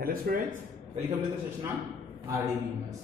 Hello students, welcome to the session on RDBMS.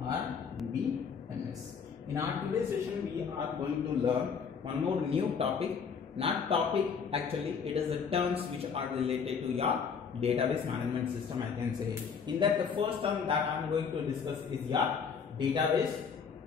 RDBMS. In our today's session, we are going to learn one more new topic. Not topic actually, it is the terms which are related to your database management system. I can say. In that, the first term that I am going to discuss is your database.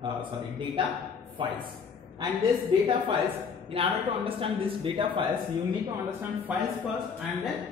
Uh, sorry, data files. And this data files, in order to understand this data files, you need to understand files first and then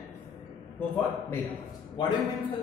go for data. What do you mean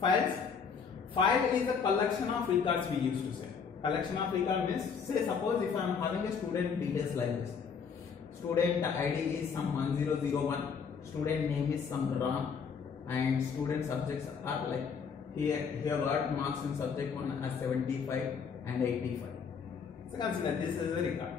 files? File is a collection of records we used to say. Collection of records means say suppose if I am having a student details like this. Student ID is some 1001, student name is some Ram and student subjects are like here here got marks in subject 1 as 75 and 85. So consider this is a record.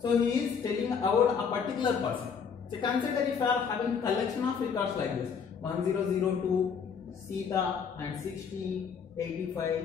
So he is telling about a particular person. So consider if I am having collection of records like this 1002, Sita and 60, 85,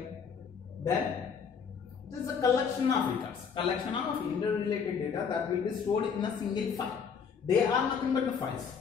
then this is a collection of records, collection of interrelated data that will be stored in a single file. They are nothing but the files.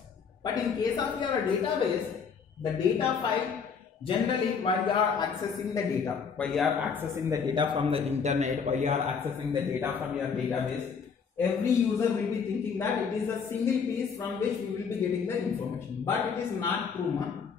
But in case of your database, the data file generally while you are accessing the data, while you are accessing the data from the internet, while you are accessing the data from your database, every user will be thinking that it is a single piece from which we will be getting the information. But it is not true, man.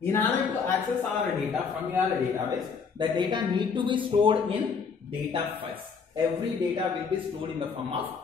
In order to access our data from your database, the data need to be stored in data files. Every data will be stored in the form of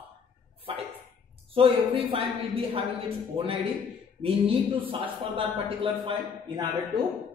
files. So every file will be having its own ID. We need to search for that particular file in order to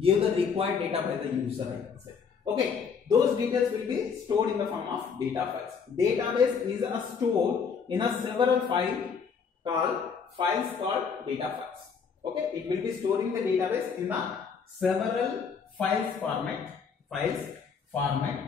give the required data by the user. Okay, those details will be stored in the form of data files. Database is a stored in a several file called files called data files. Okay, it will be storing the database in a several files format. Files format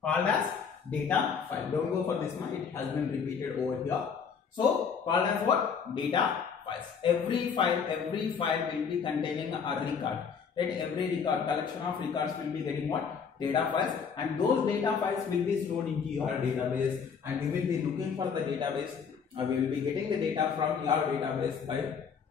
called as data file. Don't go for this one. It has been repeated over here. So called as what? Data files. Every file, every file will be containing a record. Right? Every record, collection of records will be getting what? Data files. And those data files will be stored into your database. And we will be looking for the database. Uh, we will be getting the data from your database by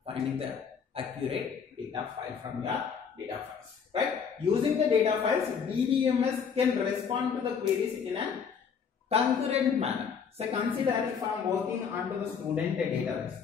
finding the accurate data file from your data files. Right? Using the data files, DBMS can respond to the queries in a concurrent manner. So consider if I am working onto the student database.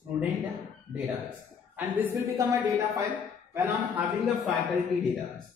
Student database. And this will become a data file when I am having the faculty database.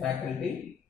Faculty.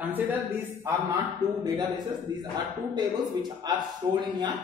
Consider these are not two databases. These are two tables which are stored in your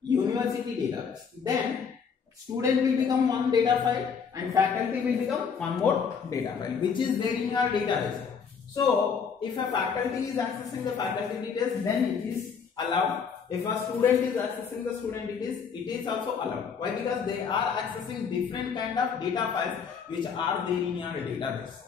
university database. Then student will become one data file and faculty will become one more data file which is there in your database. So if a faculty is accessing the faculty details then it is allowed. If a student is accessing the student details it is also allowed. Why? Because they are accessing different kind of data files which are there in your database.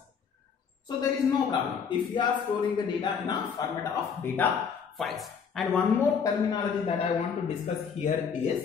So there is no problem if you are storing the data in a format of data files. And one more terminology that I want to discuss here is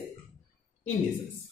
indices.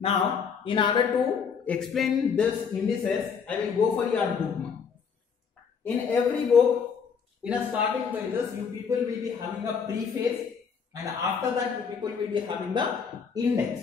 Now, in order to explain this indices, I will go for your bookmark. In every book, in a starting pages, you people will be having a preface and after that you people will be having the index.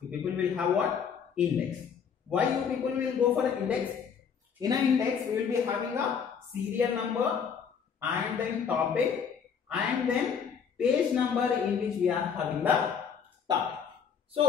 You people will have what? Index. Why you people will go for index? In an index, we will be having a serial number and then topic and then page number in which we are having the topic. So,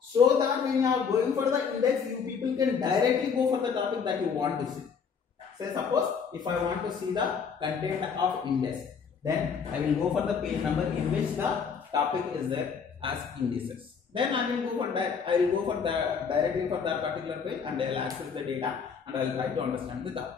so that when you are going for the index, you people can directly go for the topic that you want to see. Say suppose if I want to see the content of index, then I will go for the page number in which the topic is there as indices. Then I will go for that. I will go for the directly for that particular page and I will access the data and I will try to understand the topic.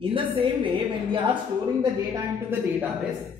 In the same way, when we are storing the data into the database,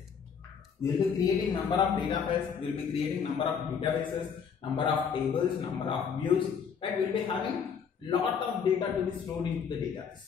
we will be creating number of databases, we will be creating number of databases, number of tables, number of views, right? We will be having lot of data to be stored into the database.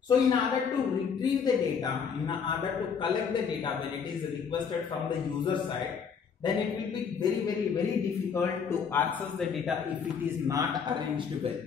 So in order to retrieve the data, in order to collect the data when it is requested from the user side, then it will be very, very, very difficult to access the data if it is not arranged well.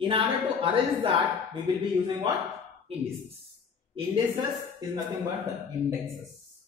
In order to arrange that, we will be using what? Indices. Indices is nothing but the indexes.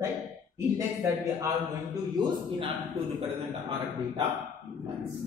right? index that we are going to use in order to represent our data types.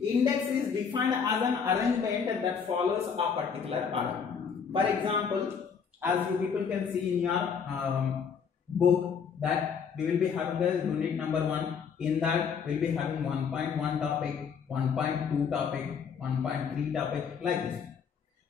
Index is defined as an arrangement that follows a particular order. For example, as you people can see in your um, book that we will be having the unit number 1 in that we will be having 1.1 topic 1.2 topic 1.3 topic like this.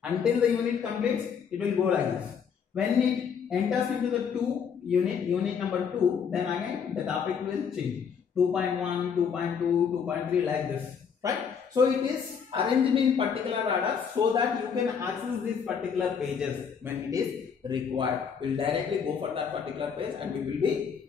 Until the unit completes it will go like this. When it enters into the 2 unit unit number 2 then again the topic will change. 2.1 2.2 2.3 like this right? So it is arranged in particular order so that you can access these particular pages when it is required. We'll directly go for that particular page and we will be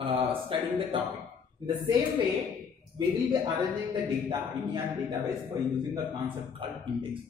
uh, studying the topic. In the same way we will be arranging the data in your database by using the concept called index.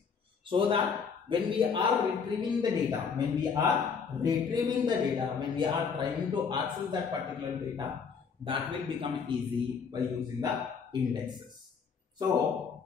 So that when we are retrieving the data when we are retrieving the data when we are trying to access that particular data that will become easy by using the indexes. So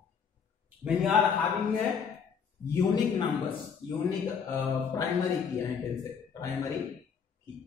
when you are having a unique numbers unique uh, primary key i can say primary key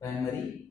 primary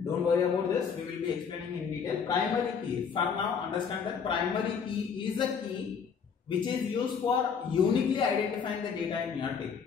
don't worry about this. We will be explaining in detail. Primary key. For now understand that primary key is a key which is used for uniquely identifying the data in your table.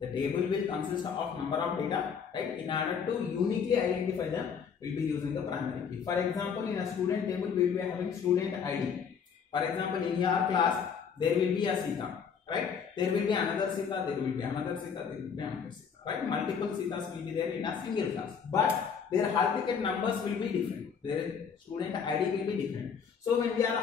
The table will consist of number of data right? In order to uniquely identify them we'll be using the primary key. For example in a student table we will be having student id for example in your class there will be a sita right? There will be another sita there will be another sita there will be another sita right? Multiple sitas will be there in a single class but their hall ticket numbers will be different. Their student id will be different. So when we are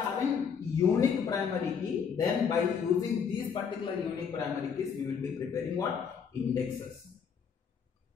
having unique primary key then by using these particular unique primary keys we will be preparing what? Indexes.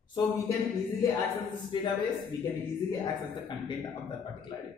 So we can easily access this database we can easily access the content of that particular data.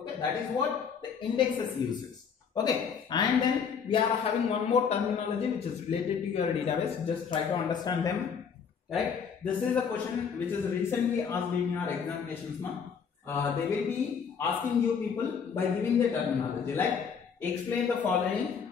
Okay that is what the indexes uses okay and then we are having one more terminology which is related to your database. Just try to understand them right? This is a question which is recently asked in your examinations now uh, they will be asking you people by giving the terminology like explain the following.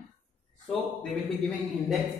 So they will be giving index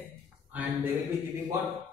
and they will be giving what?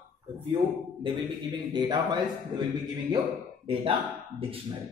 View. They will be giving data files. They will be giving you data dictionary.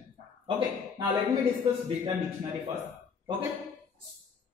Okay now let me discuss data dictionary first. Okay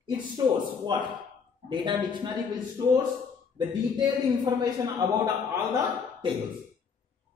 it stores what? Data dictionary will stores the detailed information about all the tables.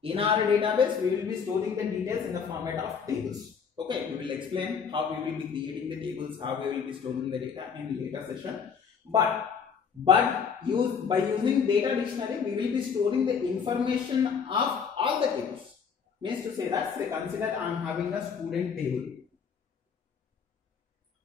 In our database we will be storing the details in the format of tables. Okay we will explain how we will be creating the tables how we will be storing the data in later session. But but use by using data dictionary we will be storing the information of all the tables. Means to say that say consider i am having a student table.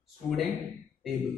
Student table.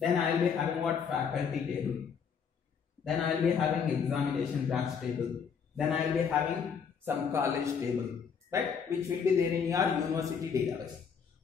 Then i will be having what? Faculty table. Then i will be having examination branch table. Then i will be having some college table right? Which will be there in your university database.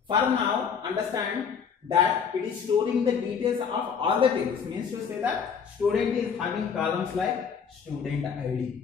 For now understand that it is storing the details of all the tables. Means to say that student is having columns like student id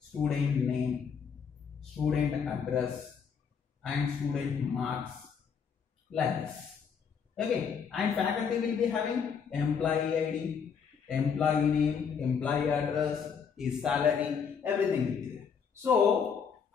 student name student address and student marks like this okay and faculty will be having employee id employee name employee address his salary everything so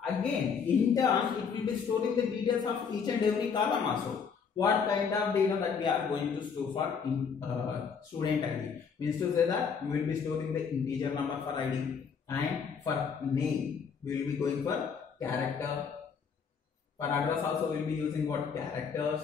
again in turn it will be storing the details of each and every column also. What kind of data that we are going to store for in uh, student id means to say that we will be storing the integer number for id and for name we will be going for character. For address also we will be using what? Characters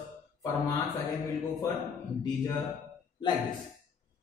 for marks again we will go for integer like this.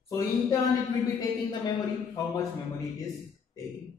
So in turn it will be taking the memory. How much memory it is taking?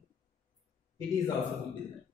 It is also will be there.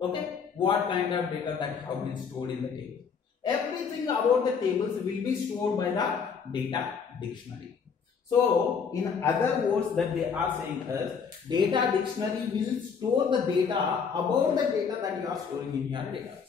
Okay? What kind of data that have been stored in the table? Everything about the tables will be stored by the data dictionary. So in other words that they are saying is data dictionary will store the data about the data that you are storing in your database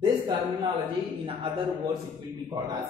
this terminology in other words it will be called as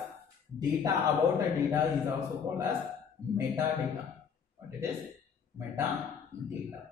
data about the data is also called as metadata. What it is? Metadata.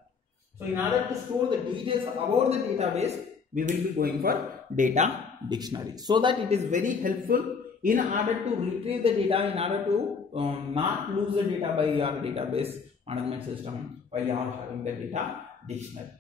So in order to store the details about the database, we will be going for data dictionary. So that it is very helpful in order to retrieve the data, in order to um, not lose the data by your database management system while you are having the data dictionary.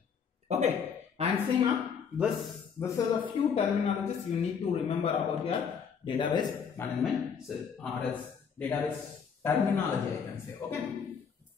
okay. And same uh, this this is a few terminologies you need to remember about your database management or as database terminology i can say okay?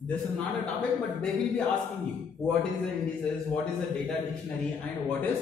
This is not a topic but they will be asking you what is the indices what is the data dictionary and what is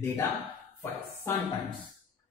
data files? Sometimes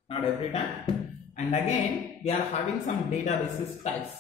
not every time. And again we are having some databases types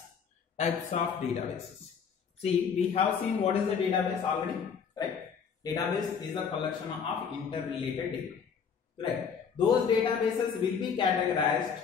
types of databases. See we have seen what is the database already right database is a collection of interrelated data right? Those databases will be categorized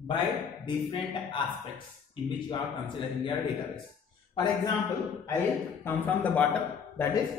by different aspects in which you are considering your database. For example i will come from the bottom that is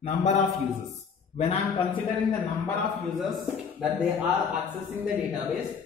number of users. When i am considering the number of users that they are accessing the database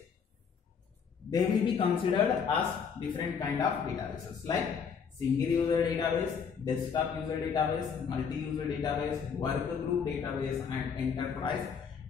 they will be considered as different kind of databases like single user database, desktop user database, multi-user database, work group database and enterprise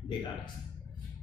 database.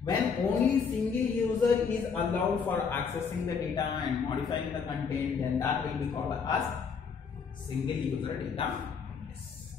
When only single user is allowed for accessing the data and modifying the content then that will be called as single user database.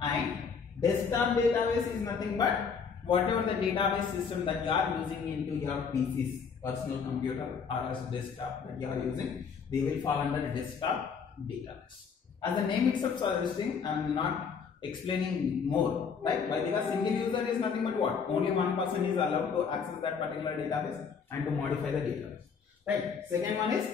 And desktop database is nothing but whatever the database system that you are using into your PCs, personal computer or as desktop that you are using, they will fall under desktop database. As the name itself suggesting, I am not explaining more, right? Why? Because single user is nothing but what? Only one person is allowed to access that particular database and to modify the database. Right. Second one is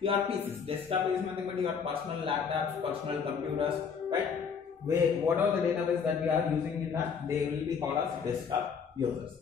your PCs. Desktop is nothing but your personal laptops, personal computers, right? Where what are the database that we are using in that? They will be called as desktop users.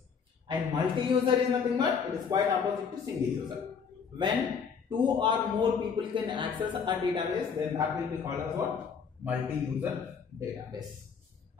And multi-user is nothing but it is quite opposite to single user. When two or more people can access a database then that will be called as what? Multi-user database.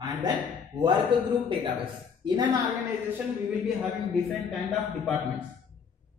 And then work group database. In an organization we will be having different kind of departments.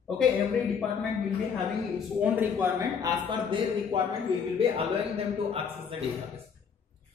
Okay every department will be having its own requirement. As per their requirement we will be allowing them to access the database.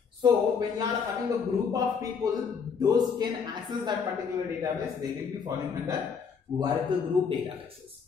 So when you are having a group of people those can access that particular database. They will be falling under work group databases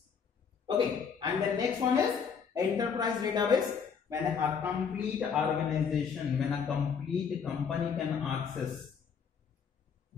Okay, and the next one is enterprise database. When a complete organization, when a complete company can access,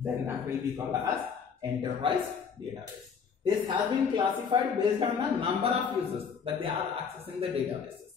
then that will be called as enterprise database. This has been classified based on the number of users that they are accessing the databases.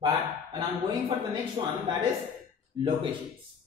But when I'm going for the next one, that is locations.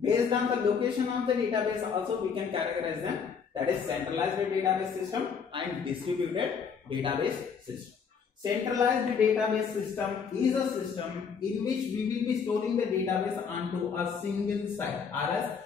Based on the location of the database, also we can categorize them. That is centralized database system and distributed database system. Centralized database system is a system in which we will be storing the database onto a single site whereas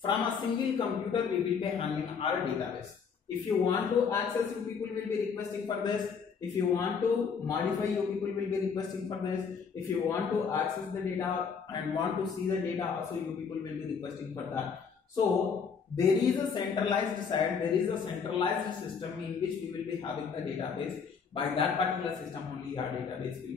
from a single computer we will be handling our database. If you want to access you people will be requesting for this. If you want to modify you people will be requesting for this. If you want to access the data and want to see the data also you people will be requesting for that. So there is a centralized side, there is a centralized system in which we will be having the database. By that particular system only our database will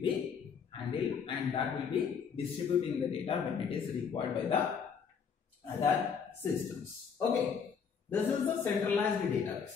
be handled and that will be distributing the data when it is required by the other systems. Okay, this is the centralized database.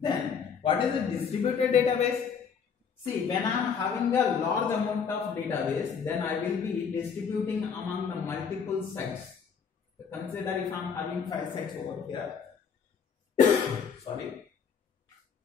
Then what is the distributed database? See, when I am having a large amount of database, then I will be distributing among the multiple sites consider if I'm having five sets over here. Sorry.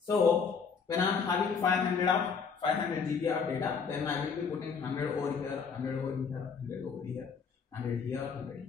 So when I'm having 500 of 500 GB of data, then I will be putting 100 over here, 100 over here, 100 over here, 100 here, 100 here.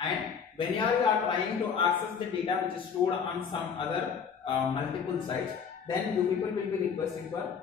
And when you are trying to access the data which is stored on some other uh, multiple sites, then you people will be requesting for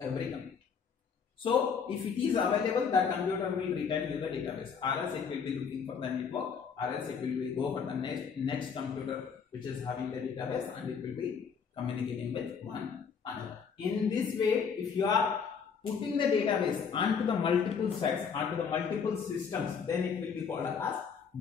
every company. So if it is available, that computer will return you the database. Or else it will be looking for the network, or else it will be go for the next next computer which is having the database and it will be communicating with one another. In this way, if you are putting the database onto the multiple sites, onto the multiple systems, then it will be called as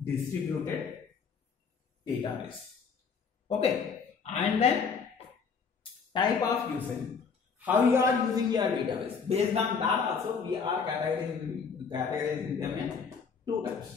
distributed database. Okay, and then type of usage how you are using your database. Based on that also we are categorizing, categorizing them in two types.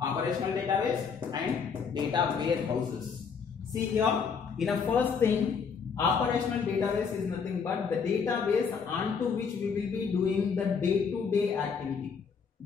Operational database and data warehouses. See here, in a first thing, operational database is nothing but the database onto which we will be doing the day-to-day -day activity.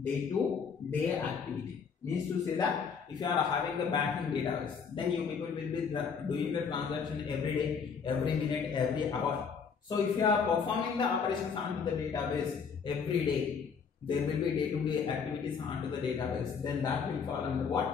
day-to-day activity. Means to say that if you are having a banking database, then you people will be doing the transaction every day, every minute, every hour. So if you are performing the operations onto the database every day, there will be day-to-day -day activities onto the database. Then that will fall under what?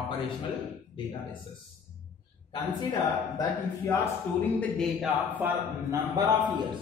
Operational databases. Consider that if you are storing the data for number of years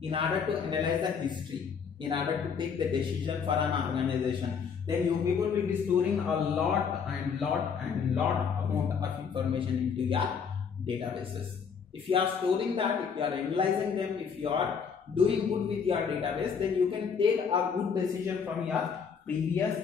in order to analyze the history, in order to take the decision for an organization, then you people will be storing a lot and lot and lot amount of information into your databases. If you are storing that, if you are analyzing them, if you are doing good with your database, then you can take a good decision from your previous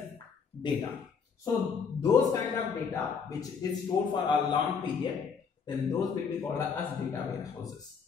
data. So those kind of data which is stored for a long period, then those will be called as data warehouses.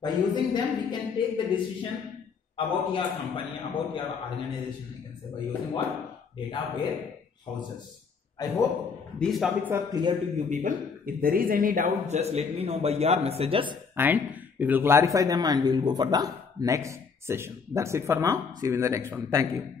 By using them, we can take the decision about your company, about your organization, you can say by using what? data warehouses. I hope these topics are clear to you people. If there is any doubt, just let me know by your messages and we will clarify them and we will go for the next session. That's it for now. See you in the next one. Thank you.